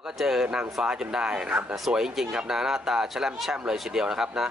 เราก็เจอนางฟ้าจนได้นะครับนะสวยจริงๆครับนะหน้าตาแชล่มแช่มเลยทีเดียวนะครับนะ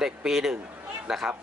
เด็กปีหนึ่งนะครับ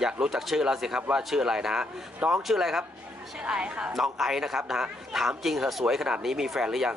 อยากรู้จักชื่อแล้วสิครับว่าชื่ออะไรนะฮะน้องชื่ออะไรครับ ชื่อไอซ์ค่ะ น้องไอซ์นะครับนะฮะถามจริงเธอะสวยขนาดนี้มีแฟนหรือยัง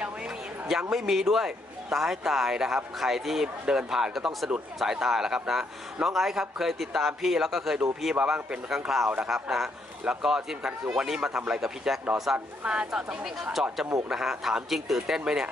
ยังไม่มีค่ะ ยังไม่มีด้วย ตายตายนะครับ ใครที่เดินผ่านก็ต้องสะดุดสายตาแหล้วครับนะน้องไอซ์ครับเคยติดตามพี่แล้วก็เคยดูพี่มาบ้างเป็นครั้งคราวนะครับนะแล้วก็ที่สำคัญคือวันนี้มาทำอะไรกับพี่แจ็คดอสันมาเจาะจมูกค่ะเจาะจมูกนะฮะถามจริงตื่นเต้นไหมเนี่ย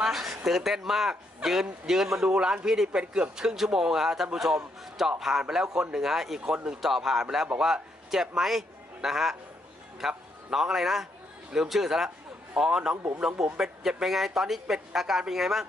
มาตื่นเต้นมาก ยืนยืนมาดูร้านพี่นี่เป็นเกือบครึ่งชั่วโมงฮะท่านผู้ชมเจาะผ่านไปแล้วคนหนึ่งฮะอีกคนหนึ่งเจาะผ่านไปแล้วบอกว่าเจ็บไหมนะฮะครับน้องอะไรนะ ลืมชื่อซะแล้ว อ๋อน้องบุ๋มน้องบุ๋มเป็นเจ็บเป็นไง ตอนนี้เป็นอาการเป็นยังไงบ้าง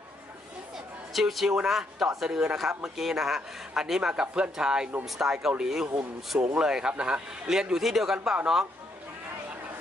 ชิวๆนะเจาะสะดือนะครับเมื่อกี้นะฮะอันนี้มากับเพื่อนชายหนุ่มสไตล์เกาหลีหุ่นสูงเลยครับนะฮะเรียนอยู่ที่เดียวกันเปล่าน้อง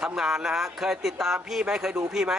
ทำงานนะฮะเคยติดตามพี่ไหมเคยดูพี่ไหม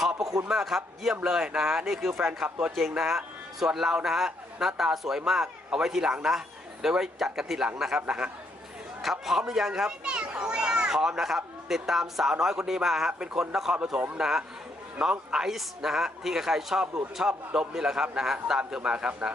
ขอบพระคุณมากครับ เยี่ยมเลยนะฮะนี่คือแฟนคลับตัวจริงนะฮะส่วนเรานะฮะหน้าตาสวยมากเอาไว้ทีหลังนะเดี๋ยวไว้จัดกันทีหลังนะครับนะฮะครับพร้อมหรือยังครับ พร้อมนะครับ ติดตามสาวน้อยคนนี้มาฮะเป็นคนนครปฐมนะฮะน้องไอซ์นะฮะที่ใครๆชอบดูดชอบดมนี่แหละครับนะฮะตามเธอมาครับนะ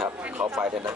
ครับขอไฟด้วยนะ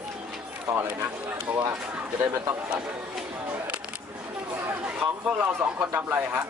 ต่อเลยนะ เพราะว่าจะได้ไม่ต้องตัดของพวกเราสองคนทำอะไรฮะ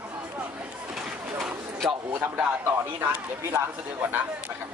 เจาะหูธรรมดาต่อนี้นะ เดี๋ยวพี่ล้างสะดือก่อนนะนะครับ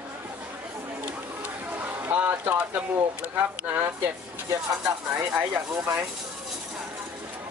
จาะจมูกนะครับนะฮะเจ็บเจ็บอันดับไหนไอ้อยากรู้ไหม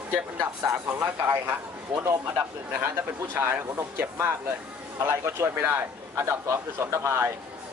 เจ็บอันดับสามของร่างกายฮะหัวนมอันดับหนึ่งนะฮะถ้าเป็นผู้ชายหัวนมเจ็บมากเลย อะไรก็ช่วยไม่ได้ อันดับสองคือสนทพาย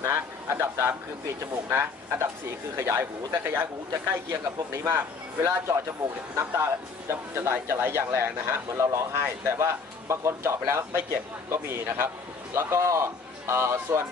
นะอันดับสามคือปีจมูกนะ อันดับสี่คือขยายหู แต่ขยายหูจะใกล้เคียงกับพวกนี้มาก เวลาเจาะจมูกนี่ยน้ำตาจะจะไหลจะไหลอย่างแรงนะฮะเหมือนเราร้องไห้ แต่ว่าบางคนเจาะไปแล้วไม่เจ็บก็มีนะครับ แล้วก็ ส่วน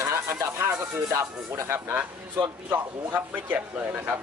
นะฮะอันดับ 5 ก็คือดามหูนะครับนะส่วนเจาะหูครับไม่เจ็บเลยนะครับ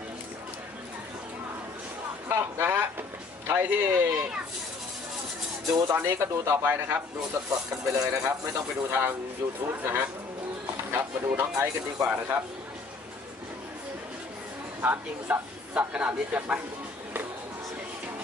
อ้าวนะฮะใครที่ดูตอนนี้ก็ดูต่อไปนะครับ ดูสดๆกันไปเลยนะครับ ไม่ต้องไปดูทาง YouTube นะฮะครับมาดูน้องไอซ์กันดีกว่านะครับถามจริงสักสักขนาดนี้เจ็บไหม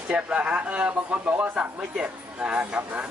เจ็บแล้วฮะเออบางคนบอกว่าสักไม่เจ็บนะฮะครับนะ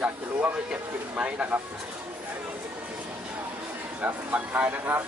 อยากจะรู้ว่าไม่เจ็บจริงไหมนะครับ ครับผ่อนคลายนะครับ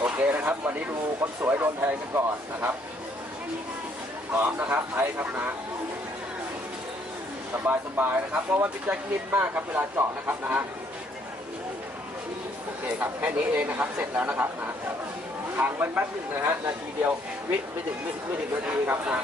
โอเคนะครับ วันนี้ดูคนสวยโดนแทงกันก่อนนะครับพร้อมนะครับไอ้ครับนะ สบายสบายนะครับ เพราะว่าพี่แจ็คนิ่มมากครับเวลาเจาะนะครับนะฮะโอเคครับแค่นี้เองนะครับ เสร็จแล้วนะครับนะทางไว้แป๊บหนึ่งนะฮะนาทีเดียววิไม่ถึงไม่ถึงนาทีครับนะ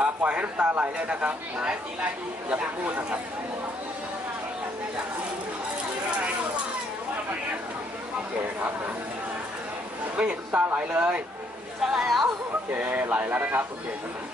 อ่าปล่อยให้น้ำตาไหลเลยนะครับนะอย่าไปพูดนะครับโอเคครับนะไม่เห็นน้ำตาไหลเลยจะแล้ว โอเคไหลแล้วนะครับโอเคครับนะ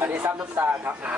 อันนี้ซ้ำน้ำตาครับนะ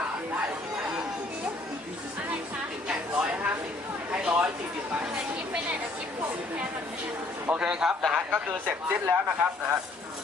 คลิปไปไหนนะคลิปผมแค่แบบนี้โอเคครับนะฮะก็คือเสร็จสิ้นแล้วนะครับนะฮะจ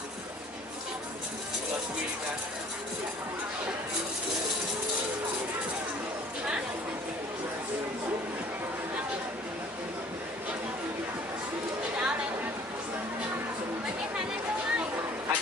ะเอัน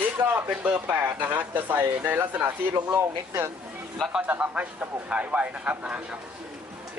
นี้ก็เป็นเบอร์8นะฮะ จะใส่ในลักษณะที่โล่งๆนิดนึง แล้วก็จะทำให้จมูกหายไวนะครับนะฮะครับโอเค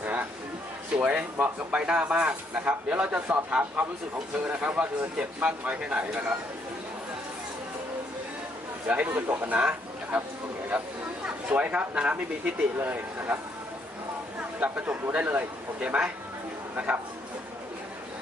นะฮะสวยเหมาะกับใบหน้ามากนะครับ เดี๋ยวเราจะสอบถามความรู้สึกของเธอนะครับ ว่าเธอเจ็บมากน้อยแค่ไหนนะครับ เดี๋ยวให้ดูกระจกกันนะนะครับโอเคครับ สวยครับนะฮะไม่มีทิฏฐิเลยนะครับ จับกระจกดูได้เลยโอเคไหมนะครับ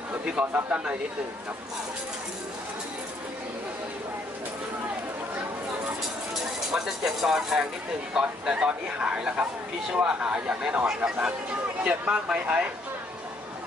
เดี๋ยวพี่ขอซับด้านในนิดนึงครับมันจะเจ็บตอนแทงนิดนึงตอนแต่ตอนนี้หายแล้วครับ พี่เชื่อว่าหายอย่างแน่นอนครับนะ เจ็บมากไหมไอ้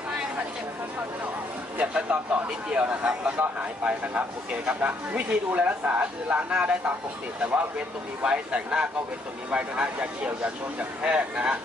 ไม่ค่ะเจ็บข้อเท้าต่อเจ็บไปตอนต่อนิดเดียวนะครับ แล้วก็หายไปนะครับ โอเคครับนะ วิธีดูแลรักษาคือล้างหน้าได้ตามปกติ แต่ว่าเว้นตรงนี้ไว้ แต่งหน้าก็เว้นตรงนี้ไว้นะฮะ อย่าเกี่ยว อย่าชน อย่าแทกนะฮะ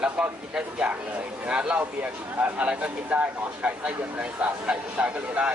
แล้วก็กินได้ทุกอย่างเลยนะเหล้าเบียร์อะไรก็กินได้หนอนไข่ไส้เดือนอะไรสาบไข่ผู้ชายก็เลี้ยได้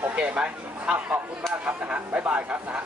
โอเคไหมอ้าวขอบคุณมากครับนะฮะบ๊ายบายครับนะฮะ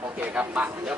โอเคครับ มาเดี๋ยว